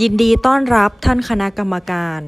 ยินดีต้อนรับท่านคณะกรรมการ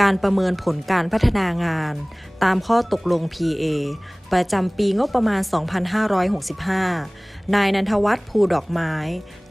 การประเมินผลการพัฒนางาน ตามข้อตกลง PA ประจำปีงบประมาณ 2565 นายนันทวัฒน์ภูดอกไม้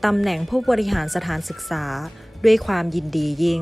ตำแหน่งผู้บริหารสถานศึกษา ด้วยความยินดียิ่ง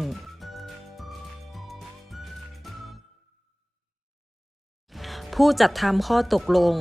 ผู้จัดทำข้อตกลง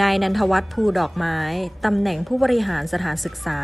นายนันทวัฒน์ภูดอกไม้ ตำแหน่งผู้บริหารสถานศึกษา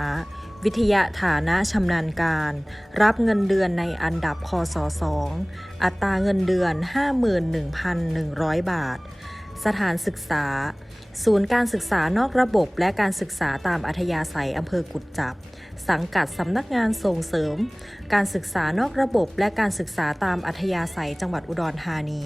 วิทยาฐานะชำนาญการ รับเงินเดือนในอันดับคศ2อัตราเงินเดือน 51,100 บาท สถานศึกษา ศูนย์การศึกษานอกระบบและการศึกษาตามอัธยาศัยอำเภอกุดจับ สังกัดสำนักงานส่งเสริม การศึกษานอกระบบและการศึกษาตามอัธยาศัยจังหวัดอุดรธานี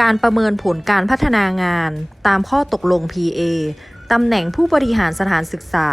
การประเมินผลการพัฒนางานตามข้อตกลง PA ตำแหน่งผู้บริหารสถานศึกษา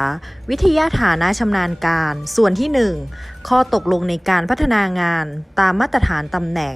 วิทยาฐานะชำนาญการ ส่วนที่ 1 ข้อตกลงในการพัฒนางานตามมาตรฐานตำแหน่ง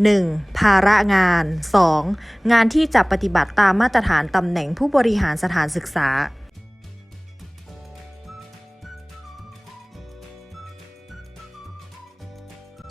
1. ภาระงาน 2. งานที่จะปฏิบัติตามมาตรฐานตำแหน่งผู้บริหารสถานศึกษา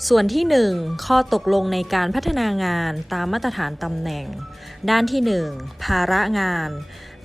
ส่วนที่ 1 ข้อตกลงในการพัฒนางานตามมาตรฐานตำแหน่ง ด้านที่ 1 ภาระงาน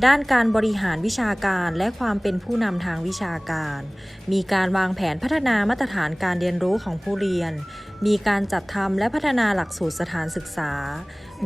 ด้านการบริหารวิชาการและความเป็นผู้นำทางวิชาการ มีการวางแผนพัฒนามาตรฐานการเรียนรู้ของผู้เรียน มีการจัดทำและพัฒนาหลักสูตรสถานศึกษา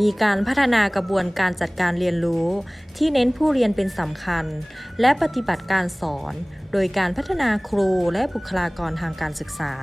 มีการพัฒนากระบวนการจัดการเรียนรู้ ที่เน้นผู้เรียนเป็นสำคัญ และปฏิบัติการสอน โดยการพัฒนาครูและบุคลากรทางการศึกษา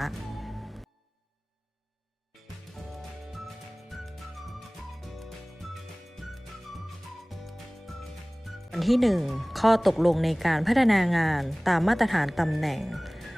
อันที่ 1 ข้อตกลงในการพัฒนางานตามมาตรฐานตำแหน่ง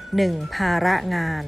1. ภาระงาน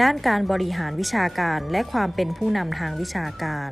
ด้านการบริหารวิชาการและความเป็นผู้นำทางวิชาการ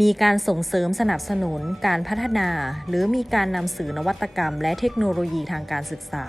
มีการส่งเสริมสนับสนุนการพัฒนา หรือมีการนำสื่อนวัตกรรม และเทคโนโลยีทางการศึกษา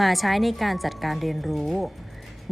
มาใช้ในการจัดการเรียนรู้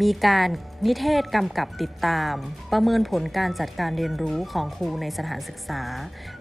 มีการนิเทศกำกับติดตาม ประเมินผลการจัดการเรียนรู้ของครูในสถานศึกษา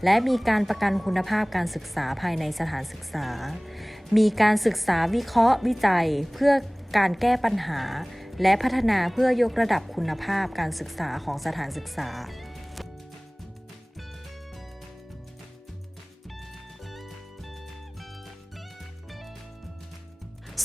และมีการประกันคุณภาพการศึกษาภายในสถานศึกษา มีการศึกษาวิเคราะห์วิจัยเพื่อการแก้ปัญหา และพัฒนาเพื่อยกระดับคุณภาพการศึกษาของสถานศึกษา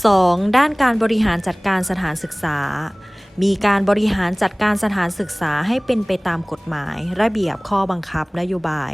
2. ด้านการบริหารจัดการสถานศึกษา มีการบริหารจัดการสถานศึกษาให้เป็นไปตามกฎหมาย ระเบียบข้อบังคับนโยบาย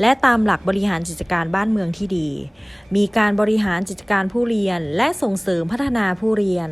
และตามหลักบริหารกิจการบ้านเมืองที่ดี มีการบริหารกิจการผู้เรียน และส่งเสริมพัฒนาผู้เรียน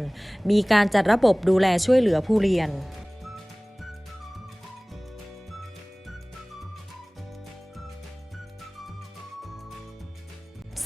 มีการจัดระบบดูแลช่วยเหลือผู้เรียน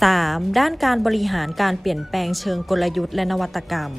3. ด้านการบริหารการเปลี่ยนแปลงเชิงกลยุทธ์และนวัตกรรม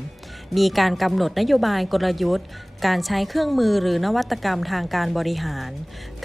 มีการกำหนดนโยบายกลยุทธ์ การใช้เครื่องมือหรือนวัตกรรมทางการบริหาร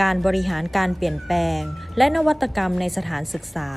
การบริหารการเปลี่ยนแปลง และนวัตกรรมในสถานศึกษา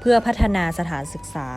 เพื่อพัฒนาสถานศึกษา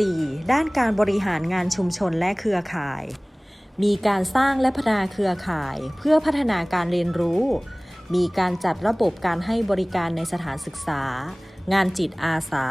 4. ด้านการบริหารงานชุมชนและเครือข่าย มีการสร้างและพัฒนาเครือข่าย เพื่อพัฒนาการเรียนรู้ มีการจัดระบบการให้บริการในสถานศึกษา งานจิตอาสา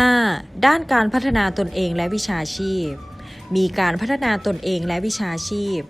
5. ด้านการพัฒนาตนเองและวิชาชีพ มีการพัฒนาตนเองและวิชาชีพ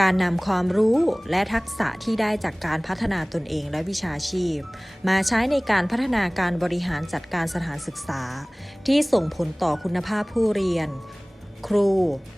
การนำความรู้และทักษะที่ได้จากการพัฒนาตนเองและวิชาชีพ มาใช้ในการพัฒนาการบริหารจัดการสถานศึกษา ที่ส่งผลต่อคุณภาพผู้เรียน ครู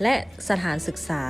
และสถานศึกษา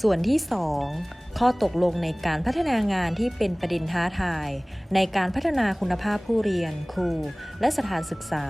ส่วนที่ 2 ข้อตกลงในการพัฒนางานที่เป็นประเด็นท้าทาย ในการพัฒนาคุณภาพผู้เรียน ครู และสถานศึกษา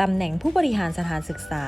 ตำแหน่งผู้บริหารสถานศึกษา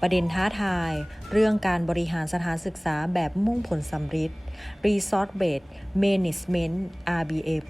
ประเด็นท้าทาย เรื่องการบริหารสถานศึกษาแบบมุ่งผลสำฤทธิ์ Resource Based Management RBM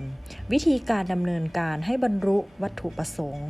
วิธีการดำเนินการให้บรรลุวัตถุประสงค์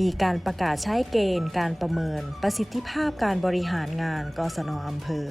มีการประกาศใช้เกณฑ์การประเมินประสิทธิภาพการบริหารงานกศนอำเภอ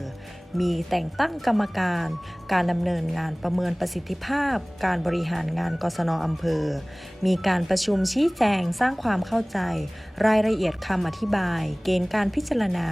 มีแต่งตั้งกรรมการ การดำเนินงานประเมินประสิทธิภาพ การบริหารงานกศนอำเภอ มีการประชุมชี้แจงสร้างความเข้าใจ รายละเอียดคำอธิบาย เกณฑ์การพิจารณา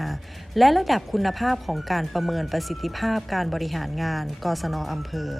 และระดับคุณภาพของการประเมินประสิทธิภาพการบริหารงานกศนอำเภอ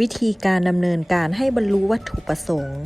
วิธีการดำเนินการให้บรรลุวัตถุประสงค์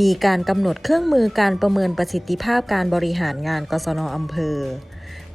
มีการกำหนดเครื่องมือการประเมินประสิทธิภาพการบริหารงานกศนอำเภอ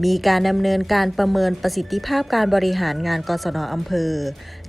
มีการดำเนินการประเมินประสิทธิภาพการบริหารงานกศนอำเภอ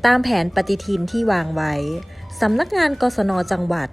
ตามแผนปฏิทินที่วางไว้สำนักงานกศนจังหวัด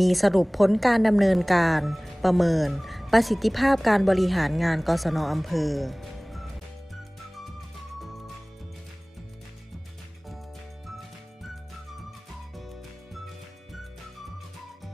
มีสรุปผลการดำเนินการ ประเมิน ประสิทธิภาพการบริหารงานกศนอำเภอ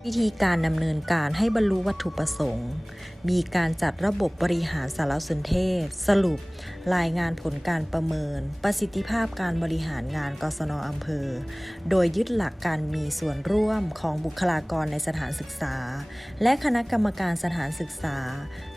วิธีการดำเนินการให้บรรลุวัตถุประสงค์มีการจัดระบบบริหารสารสนเทศ สรุป รายงานผลการประเมิน ประสิทธิภาพการบริหารงานกศนอำเภอ โดยยึดหลักการมีส่วนร่วมของบุคลากรในสถานศึกษา และคณะกรรมการสถานศึกษา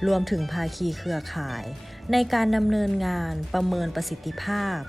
รวมถึงภาคีเครือข่าย ในการดำเนินงานประเมินประสิทธิภาพ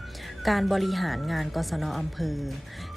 การบริหารงานกศนอำเภอ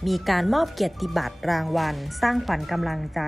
มีการมอบเกียรติบัตรรางวัล สร้างขวัญกำลังใจ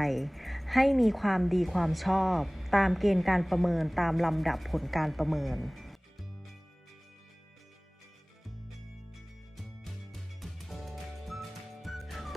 ให้มีความดีความชอบ ตามเกณฑ์การประเมินตามลำดับผลการประเมิน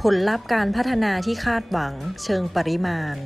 ผลลัพธ์การพัฒนาที่คาดหวังเชิงปริมาณ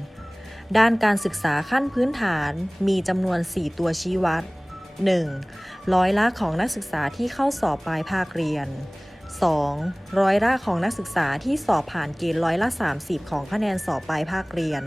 ด้านการศึกษาขั้นพื้นฐานมีจำนวน 4 ตัวชี้วัด 1. ร้อยละของนักศึกษาที่เข้าสอบปลายภาคเรียน 2. ร้อยละของนักศึกษาที่สอบผ่านเกณฑ์ร้อยละ 30 ของคะแนนสอบปลายภาคเรียน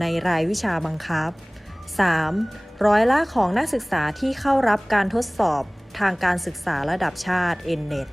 ในรายวิชาบังคับ 3. ร้อยละของนักศึกษาที่เข้ารับการทดสอบทางการศึกษาระดับชาติ NNET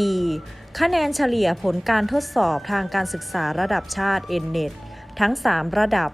4. คะแนนเฉลี่ยผลการทดสอบทางการศึกษาระดับชาติ NNET ทั้ง 3 ระดับ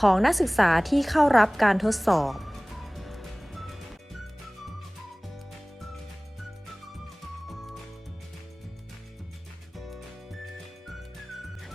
ของนักศึกษาที่เข้ารับการทดสอบ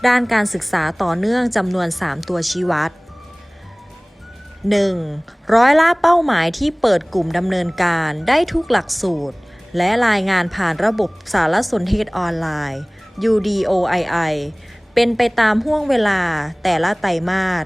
ด้านการศึกษาต่อเนื่องจำนวน 3 ตัวชี้วัด 1. ร้อยละเป้าหมายที่เปิดกลุ่มดำเนินการได้ทุกหลักสูตร และรายงานผ่านระบบสารสนเทศออนไลน์ UDOII เป็นไปตามห่วงเวลาแต่ละไตรมาส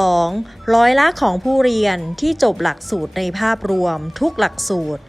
2. ร้อยละของผู้เรียนที่จบหลักสูตรในภาพรวมทุกหลักสูตร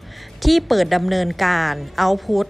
ที่เปิดดำเนินการเอาพุท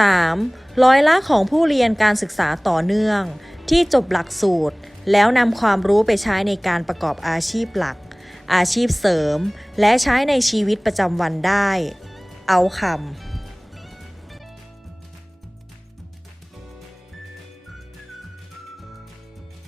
3. ร้อยละของผู้เรียนการศึกษาต่อเนื่อง ที่จบหลักสูตร แล้วนำความรู้ไปใช้ในการประกอบอาชีพหลัก อาชีพเสริม และใช้ในชีวิตประจำวันได้ เอาคำ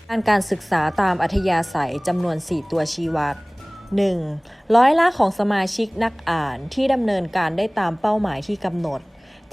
การการศึกษาตามอัธยาศัยจำนวน 4 ตัวชี้วัด 1. ร้อยละของสมาชิกนักอ่านที่ดำเนินการได้ตามเป้าหมายที่กำหนด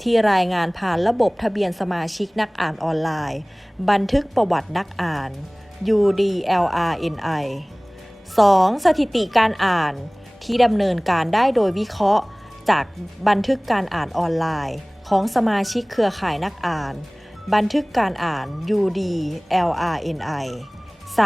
ที่รายงานผ่านระบบทะเบียนสมาชิกนักอ่านออนไลน์ บันทึกประวัตินักอ่าน UDLRNI 2. สถิติการอ่านที่ดำเนินการได้โดยวิเคราะห์ จากบันทึกการอ่านออนไลน์ ของสมาชิกเครือข่ายนักอ่าน บันทึกการอ่าน UDLRNI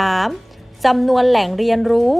3. จำนวนแหล่งเรียนรู้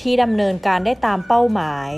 ที่ดำเนินการได้ตามเป้าหมาย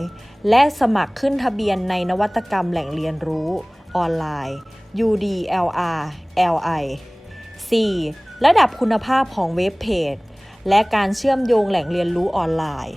และสมัครขึ้นทะเบียนในนวัตกรรมแหล่งเรียนรู้ออนไลน์ UDLRLI 4. ระดับคุณภาพของเว็บเพจ และการเชื่อมโยงแหล่งเรียนรู้ออนไลน์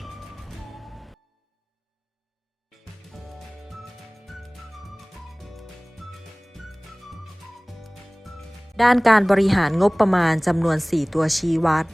ด้านการบริหารงบประมาณจำนวน 4 ตัวชี้วัด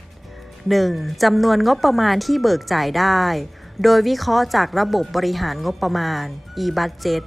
1. จำนวนงบประมาณที่เบิกจ่ายได้ โดยวิเคราะห์จากระบบบริหารงบประมาณ e-budget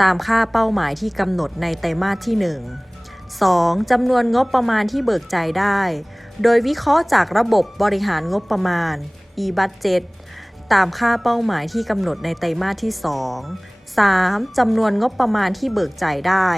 ตามค่าเป้าหมายที่กำหนดในไตรมาสที่ 1 2. จำนวนงบประมาณที่เบิกจ่ายได้ โดยวิเคราะห์จากระบบบริหารงบประมาณ e-budget ตามค่าเป้าหมายที่กำหนดในไตรมาสที่ 2 3. จำนวนงบประมาณที่เบิกจ่ายได้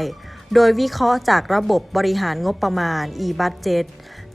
โดยวิเคราะห์จากระบบบริหารงบประมาณ e-budget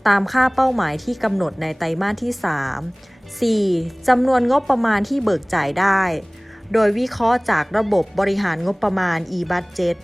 ตามค่าเป้าหมายที่กำหนดในไตรมาสที่ 3 4. จำนวนงบประมาณที่เบิกจ่ายได้ โดยวิเคราะห์จากระบบบริหารงบประมาณ e-budget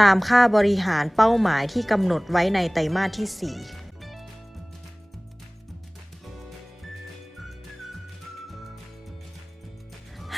ตามค่าบริหารเป้าหมายที่กำหนดไว้ในไตรมาสที่4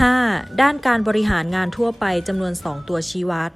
5. ด้านการบริหารงานทั่วไปจำนวน 2 ตัวชี้วัด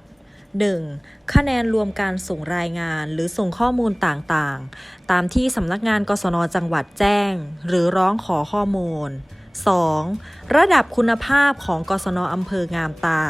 1. คะแนนรวมการส่งรายงานหรือส่งข้อมูลต่างๆ ตามที่สำนักงานกศนจังหวัดแจ้ง หรือร้องขอข้อมูล 2. ระดับคุณภาพของกศนอำเภองามตา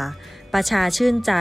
ประชาชื่นใจ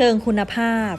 เชิงคุณภาพ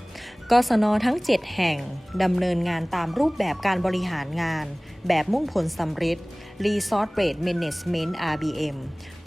กศนทั้ง 7 แห่งดำเนินงานตามรูปแบบการบริหารงาน แบบมุ่งผลสำเร็จ Resource Rate Management RBM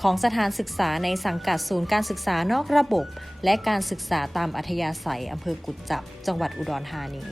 ของสถานศึกษาในสังกัดศูนย์การศึกษานอกระบบ และการศึกษาตามอัธยาศัยอำเภอกุจจับ จังหวัดอุดรธานี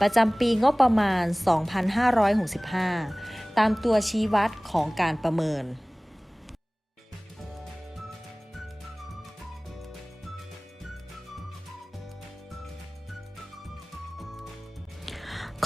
ประจำปีงบประมาณ 2565 ตามตัวชี้วัดของการประเมิน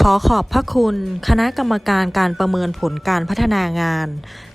ขอขอบพระคุณคณะกรรมการการประเมินผลการพัฒนางาน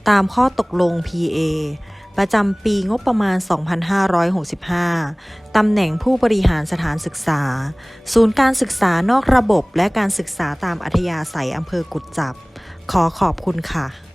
ตามข้อตกลง PA ประจำปีงบประมาณ 2565 ตำแหน่งผู้บริหารสถานศึกษา ศูนย์การศึกษานอกระบบและการศึกษาตามอัธยาศัยอำเภอกุดจับ ขอขอบคุณค่ะ